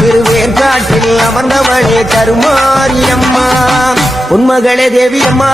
திருவேற்காட்டில் அமர்ந்தவளே கருமாரியம்மா. உன்மகளே தேவியம்மா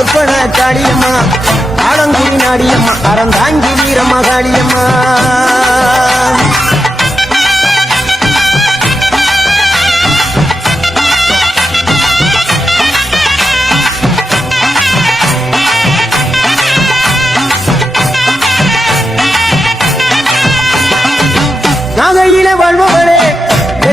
ஒப்பன காளியம்மா ஆலங்குடி நாடியம்மா அறந்தாங்கி வீரம்மா காளியம்மா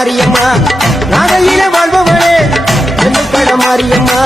மாரியம்மா. நாகையில வாழ்பவளே. நெல்லு மாரியம்மா.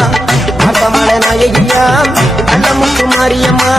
அக்கமல நாயகியா. நல்ல முத்து மாரியம்மா.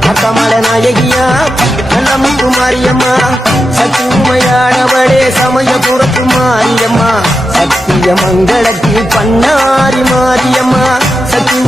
அக்கமல நாயகியா. நல்ல முத்து மாரியம்மா. சக்தி உமையானவளே சமயபுரத்து மாரியம்மா. சத்திய மங்களத்தில் பண்ணாரி மாரியம்மா. சக்தி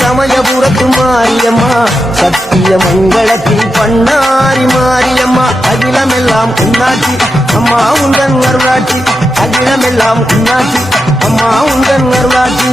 சமயபுரத்து மாரியம்மா. சத்திய மங்களத்தில் பண்ணாரி மாரியம்மா. அகிலமெல்லாம் உன்னாட்சி அம்மா உந்தன் அருளாட்சி. அகிலமெல்லாம் உன்னாட்சி அம்மா உந்தன் அருளாட்சி.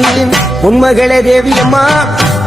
உண்மைகளே தேவியம்மா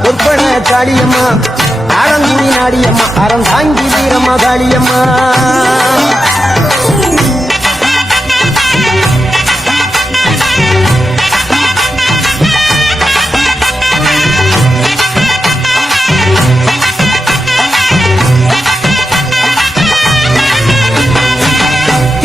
ஒப்பன காளியம்மா. ஆரங்குடி நாடியம்மா அறம் தாங்கி வீரம்மா காளியம்மா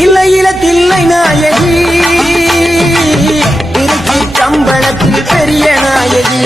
தில்லையில தில்லை நாயகி திருச்சி கம்பளத்தில் பெரிய நாயகி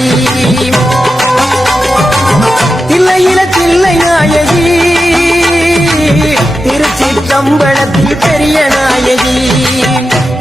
தில்லையில தில்லை நாயகி திருச்சி கம்பளத்தில் பெரிய நாயகி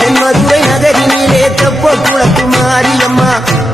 தென்மதுரை நகரினிலே தெப்ப குளத்து மாரியம்மா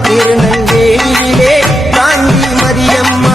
திருநெல்வேலியிலே காந்தி மதியம்மா.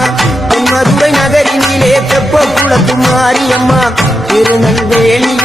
தென்மதுரை நகரினிலே தெப்ப குளத்து மாரியம்மா திருநெல்வேலி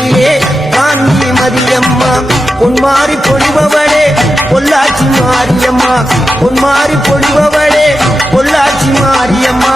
மாரியம்மா பொன்மாரி பொழிபவளே பொள்ளாச்சி மாரியம்மா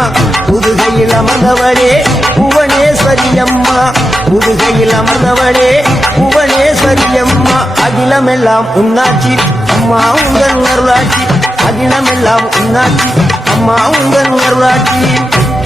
புதுகையில் அமர்ந்தவளே புவனேஸ்வரி அம்மா புதுகையில் அமர்ந்தவளே புவனேஸ்வரி அம்மா அகிலமெல்லாம் உன்னாச்சி அம்மா உங்கள் அருளாட்சி. அகிலமெல்லாம் உன்னாச்சி அம்மா உங்கள் அருளாட்சி.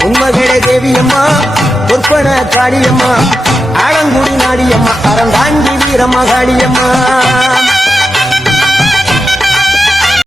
உண்மகளே தேவியம்மா பொற்பன காளியம்மா ஆலங்குடி நாடியம்மா அறந்தாங்கி வீரம்மா காளியம்மா